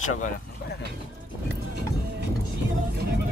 quantos agora?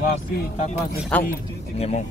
Lá aqui, está quase aqui. Minha mão.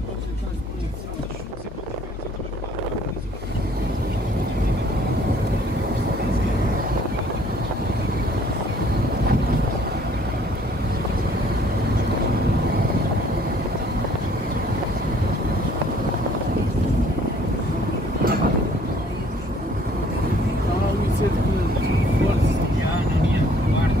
Ah, o Vicente que força. Já, na minha quarto.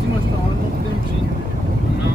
Sim, mas não, não podemos ir. Não.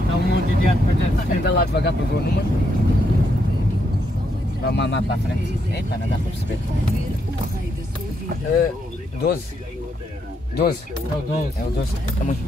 Está um monte de ar para descer. Anda lá devagar para ver o número. Vamos andar para a frente. Epa, não dá para perceber. Uh, 12. 12. É o 12. É o 12. É muito.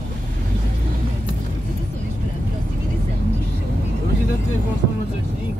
Hoje ainda tem montonas aqui.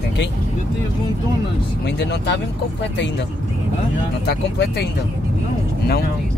Tem quem? Ainda tem as montonas. Mas ainda não está mesmo completo ainda. Hã? Não está completo ainda. Não. Não?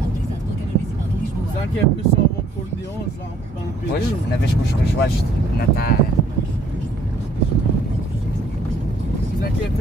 Será que é a pessoa vão pôr de 11 lá para Pois, na vez que os rejoalhos não está.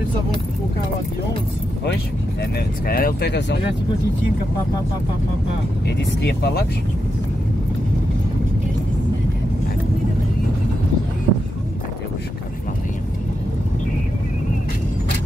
A pessoa vão colocar lá de 11? Pois, é, né, se calhar ele tem razão. Olha 55, pá, pá, pá, pá, pá, pá. Eu disse que ia para Lagos. Até os carros mal iam.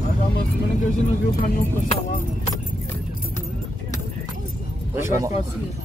Mas há uma semana que a gente não viu o caminhão passar lá. Pois, como,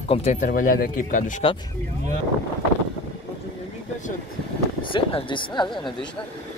como tem trabalhado aqui por causa dos cabos. Já. Mas o meu amigo deixa-te. Sim, não disse nada, não disse nada.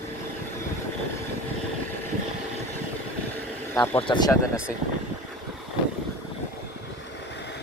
Está a porta fechada, não sei.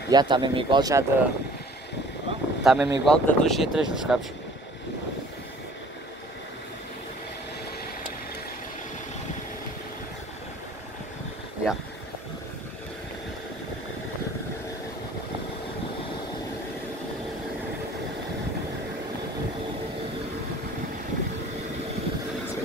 Já está mesmo igual já da. Está mesmo igual da 2 e a 3 dos cabos. Já.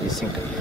E cinco. Olha,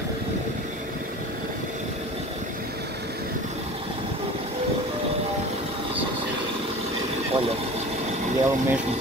e é o mesmo.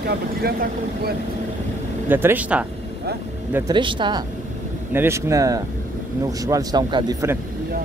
Acaba, aqui já está completo. Da 3 está. Hã? Da 3 está. Na vez que na, no resguardo está um bocado diferente. Já.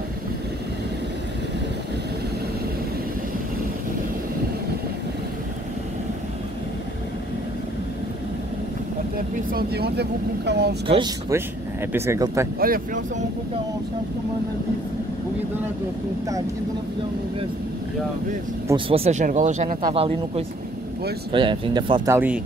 Até a pensão de ontem vou colocar lá os Pois, carros. pois. É por isso que ele tem. Olha, afinal só vão colocar lá os carros como a Ana disse. O Guidona está aqui, ainda não fizeram no resto. Já vês? Porque se fosse a Jargola já não estava ali no coisa. Pois, Pois é, ainda falta ali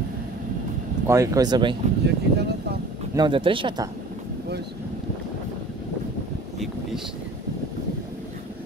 qualquer coisa bem. e aqui ainda não está. Não, da 3 já está. Pois. Digo isto.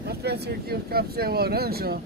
Mas parece que aqui os carros é laranja.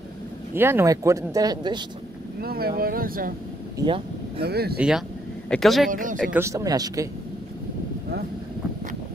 Já, não é cor de- deste. Não, é laranja. Já, Já vês? já. Aqueles, é, aqueles também acho que é. Hã?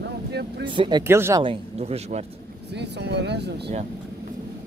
Não, aqui é preto. Sim, aqueles além do resguardo. Sim, são laranjas. Já.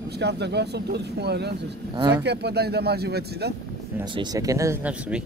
Os carros de agora são todos com laranjas. Ah. Será que é para dar ainda mais diversidade? Não sei se é que ainda não percebi.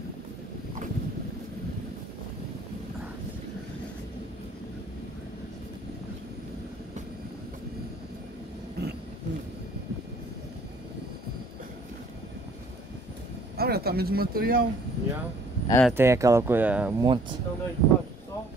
Ah, já está menos material. Já. Ah, tem aquela coisa, um monte. São dois passos só.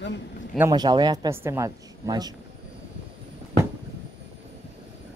Não, Não, mas já além parece ter mais. mais.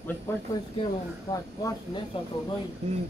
Mas depois depois que é um quatro passos, né? Só com dois. hum.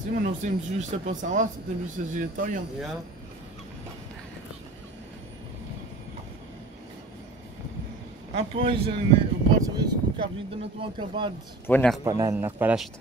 Sim, mas nós temos vista passar lá, só temos vista giratória. Já. Ah, pois, né? eu posso ver que os carros ainda não estão acabados. Pô, não, não, não reparaste?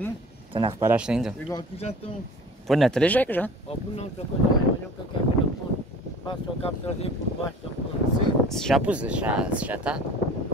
Hum? Tu não reparaste ainda? Igual aqui já estão. Pô, na 3 é que já. Por não outra coisa, olha olha o que eu quero na ponte. Passa o cabo traseiro por baixo da ponte. Se já pus, já, se já está.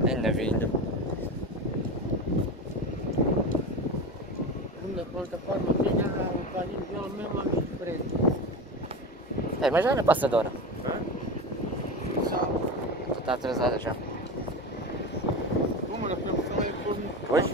Ainda vi ainda. Segunda plataforma, tem já o carinho dele mesmo ali de frente. É, mas já na passadora. Já. Tu está atrasada já. Mas a preocupação é no. Pois?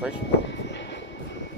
Pois?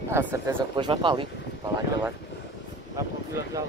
Ah, certeza que depois vai para ali. Para lá acabar. Lá para o Vila Real.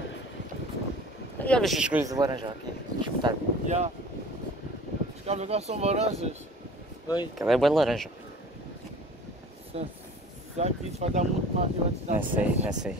Já viste as coisas de laranja aqui? Espetáculo. Já. Os cabos agora são laranjas. Aquela é bem laranja. Será que isso vai dar muito mais privatizado? Não sei, não sei.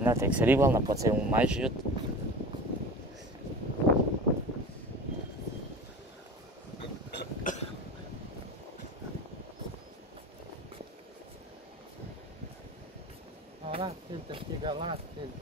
Não, tem que ser igual, não pode ser um mais e outro. Ah lá, tenta, chega lá, tenta.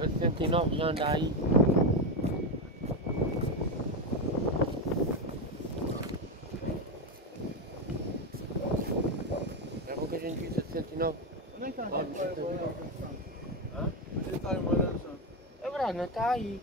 89 já anda aí. É bom que a gente disse 69. Nem está Olha, aqui. deixa eu ver. Hã? Onde está em laranja? É verdade, não está aí.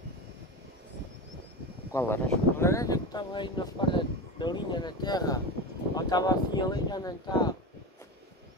Qual laranja? A laranja que estava aí na fora da linha na terra. Ela estava assim ali já não está.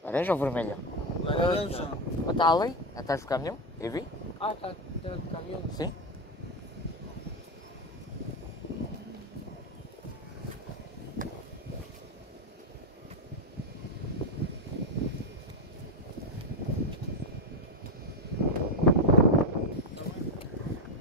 Laranja ou vermelha? Laranja. Está ali? Atrás do caminhão? Eu vi? Ah, está dentro do caminhão. Sim.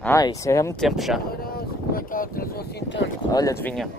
Ah, isso é há muito tempo já. Olha como é que ela atrasou assim tanto. Olha, adivinha.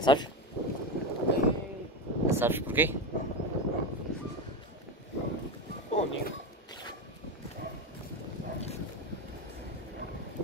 Sabes? Ei, Sabes porquê? Onde?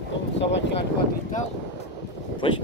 Como só vai chegar no quatro e tal? Pois?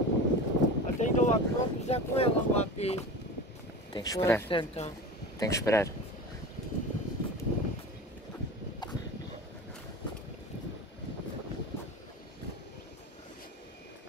Até ainda lá vamos já com ela lá aqui. Tem que esperar. então. Tem que esperar.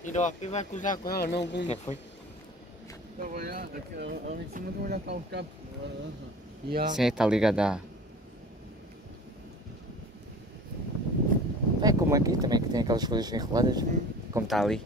E lá aqui vai cruzar com ela, não O que vem. que foi? Estava já. Aqui, ali em cima também já está o cabo. Laranja. Já. Sim, está ligado a. É como aqui também, que tem aquelas coisas enroladas, como está ali.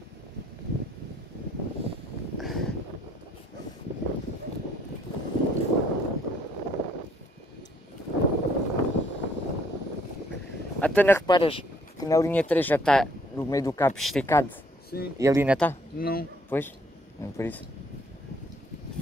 Até não reparas que na linha 3 já está no meio do cabo esticado Sim. e ali ainda está? Não. Pois, é por isso.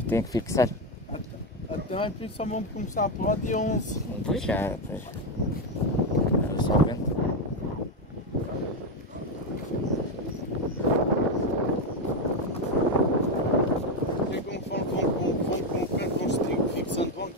Tem que fixar. Até isso só vamos começar por lá dia 11. Pois já, pois. É Só o vento. Tem como for com com for com com com stick fixando ponto.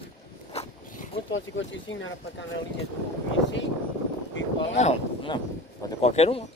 Muito ao 55 não era para estar na linha do IC. E para lá. Não, não. Pode ser qualquer uma.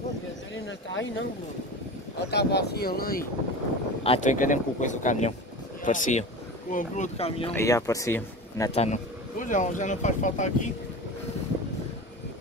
Pô, a Serena está aí não, Bruno. Ela assim ali. Ah, estou enganando com o coisa do caminhão. Parecia. Brua de caminhão. Aí aparecia. Não está não. Pois já, já não faz falta aqui.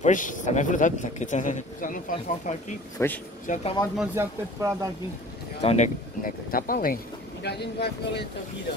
Pois, também é verdade. Aqui está. Já não faz falta aqui. Pois. Já estava demasiado tempo parado aqui. Então onde é que onde é que está para além? E a gente vai pela essa vida.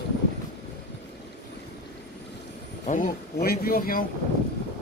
Olha. Ou, em Vila Real.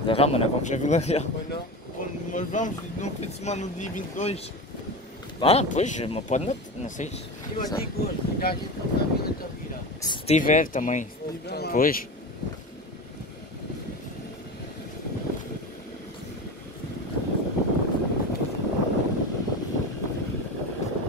Da Rama, não vamos a Vila Real. Pois não? Mas vamos no fim de semana, no dia 22. Ah, pois, mas pode não, não sei. Eu e a vida. Se tiver também. Pois.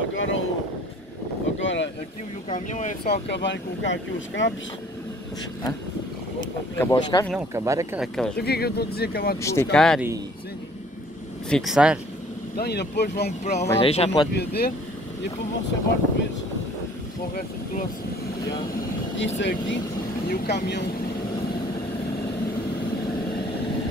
Agora, o, agora aqui o caminhão é só acabarem de colocar aqui os cabos. Hã? Acabar os carros? Não, acabar aquelas. O que é que eu estou a dizer acabar de esticar e cabos? Sim. fixar. Então, e depois vão para lá Mas aí já pode. PD e depois vão-se embora. Com o resto trouxe. Isto aqui e o caminhão.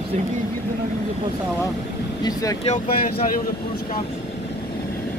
Isto aqui ainda não vamos a passar lá. Isto aqui é o que vai ajudar eles a pôr os cabos.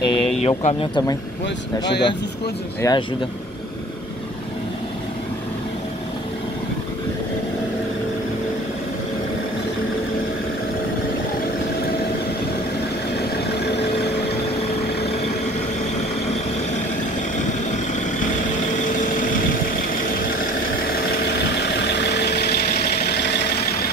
É, e é o caminhão também. Pois, Ajuda. vai essas coisas. É ajuda.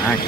Ah, aqui é a catenária. Já tem, já. Hã? A questão do que o internet está a postar. Vou ver nós não temos para pagar esse gajo. É, que quer?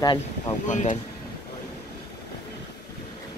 Dá-lhe. Ah, o pão dá-lhe.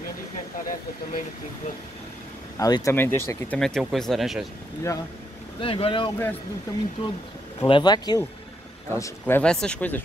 E onde inventar essa também no pintor? Ali também, deste aqui, também tem o coisa laranja. Já. Tem, agora é o resto do caminho todo. Que leva aquilo. Que leva a essas coisas.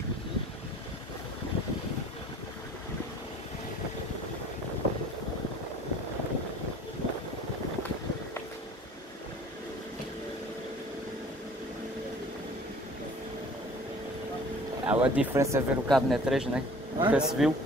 Há uma diferença a ver o cabo na 3, não é? Nunca se viu.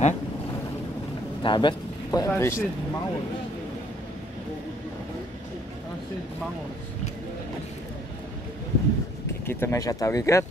Hã? Está aberto? Pô, Está cheio de malas. Está cheio de malas. Aqui também já está ligado.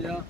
Já.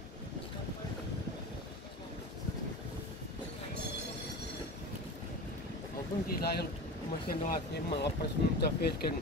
Algum diz a ele uma cena lá de mal, parece muita vez que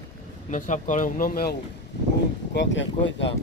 não sabe qual é o nome, é o, um qualquer coisa,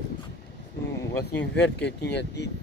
um, assim verde que eu tinha dito,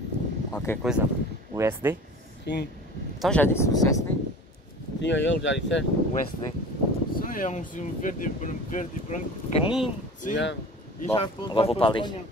Qualquer coisa. O SD? sim, Então já disse o CSD. tinha ele, já disseste? O SD. Sim, é um sim, verde, e branco- verde e branco. Pequenino. Sim. E Bom, já agora vou para ali. Espanha.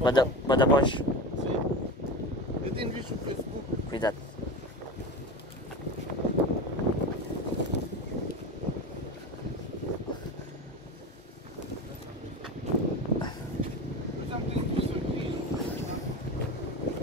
Bada, bada boys. Sim. Eu tenho visto o Facebook. Cuidado.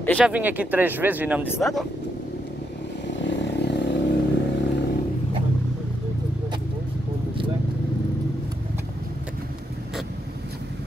Eu já vim aqui três vezes e não me disse nada.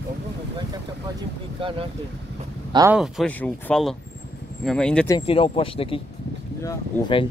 Alguma coisa até implicar, não é? Ah, pois, o que fala. Minha mãe Ainda tem que tirar o poste daqui. Já. O velho.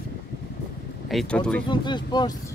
Aí todo ali. são três postes.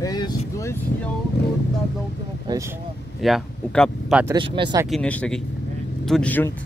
É estes dois e é o outro lado da última. Já. O cabo para três começa aqui neste aqui. Tudo junto.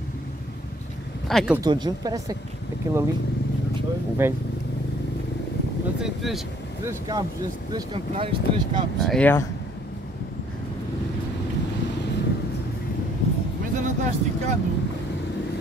Ah, aquele todo junto parece aqu- aquele ali. O velho. Ele tem três, três cabos, três campanários, três cabos. Ah, já. Mas ainda não está esticado.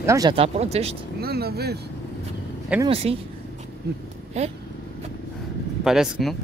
Não, já está pronto este. Não, não vês? É mesmo assim. É? Parece que não.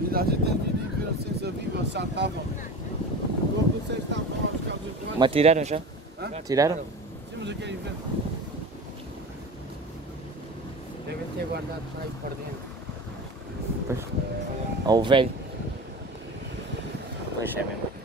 E a gente tem vídeo e ver a ciência viva, já estavam. Como vocês estavam aos de comando. Mas tiraram já? Hã? Tiraram? Sim, mas eu quero ir ver. Deve ter guardado só aí por dentro. Pois. Ou o velho. Pois é mesmo.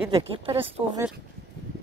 E daqui parece que estou a ver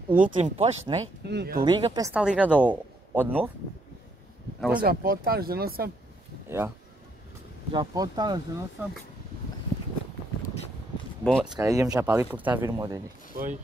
o último poste, né? Hum. Que liga, parece que está ligado ao, ao de novo. Não já pode estar, já não sabe. Já. Já pode estar, já não sabe. Bom, se calhar íamos já para ali porque está a vir uma dele. Pois.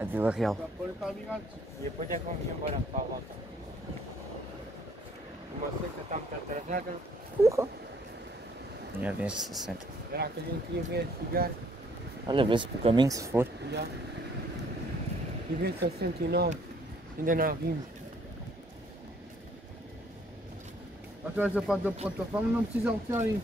A Vila Real. Já pode estar ligado. E depois é que vamos embora para a volta. Uma seca está muito atrasada. Já vem 60. Era que a gente queria ver chegar. Olha, vê-se pelo caminho se for. Já. E ver se a 109 ainda não vimos. Atrás da parte da plataforma não precisa alterar aí.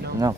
Não. Não.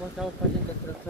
Eu estava fazendo atravessar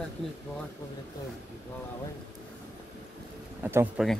aqui nesse borracho para ver a igual lá, olha. Então, para quem?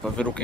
Para ver o quê?